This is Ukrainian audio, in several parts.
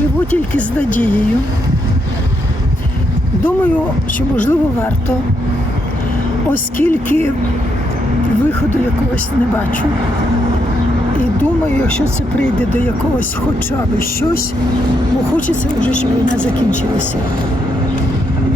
Живу тільки з надією. Думаю, що можливо варто, оскільки виходу якогось не бачу. І думаю, якщо це прийде до якогось хоча б щось, бо хочеться вже, щоб війна закінчилася.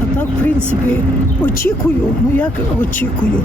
А так, в принципі, очікую, ну як очікую,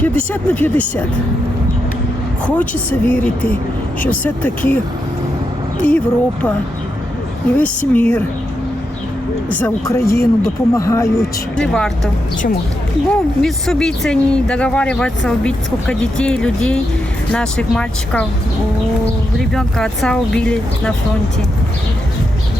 50 на 50. Хочеться вірити, що все-таки Європа, і весь мір за Україну допомагають. Не варто. Чому? Бо без убийц они договариваются убить сколько детей, людей, наших мальчиков. У ребенка отца убили на фронте.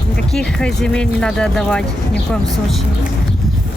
Никаких земель не надо отдавать ни в коем случае.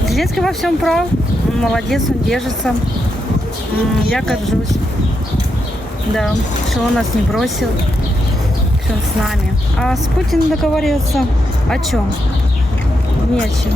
Зеленский во всем прав. Он молодец, он держится. Я горжусь. Да, что он нас не бросил, что он с нами. А с Путиным договариваться о чем? Не о чем.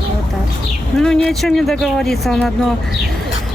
Вот так. Ну, ни о чем не договориться. Он одно,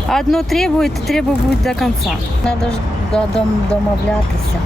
одно требует и требует будет до конца. Треба ж до- дом- домовлятися.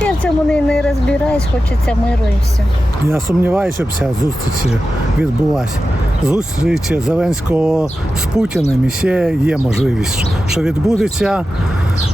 Я в цьому не, не розбираюсь, хочеться миру і все. Я сумніваюся, щоб ця зустріч відбулася. Зустріч Зеленського з Путіним і ще є можливість, що відбудеться.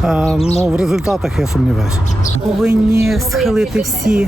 А, Ну, в результатах я сумніваюся. повинні схилити всі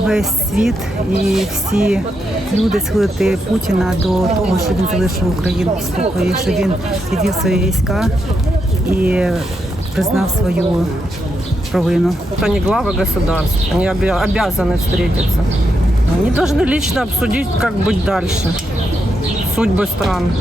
весь світ і всі люди схилити Путіна до того, щоб він залишив Україну в спокої, щоб він відвів свої війська і признав свою провину. Они главы государств, они обя- обязаны встретиться. Они должны лично обсудить, как быть дальше. Судьбы стран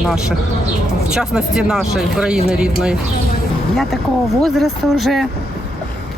наших, в частности нашей, Украины рідної. Я такого возраста уже,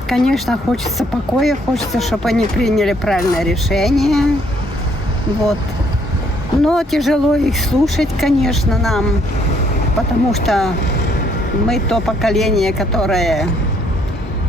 конечно, хочется покоя, хочется, чтобы они приняли правильное решение. Вот. Но тяжело их слушать, конечно, нам, потому что мы то поколение, которое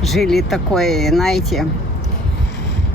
жили такой, знаете,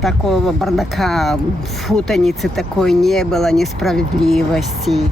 такого бардака, футаницы такой не было, несправедливости.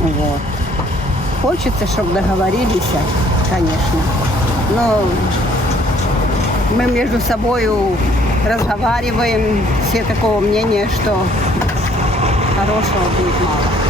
Вот. Хочется, чтобы договорились, конечно. Но мы между собой разговариваем, все такого мнения, что хорошего будет мало.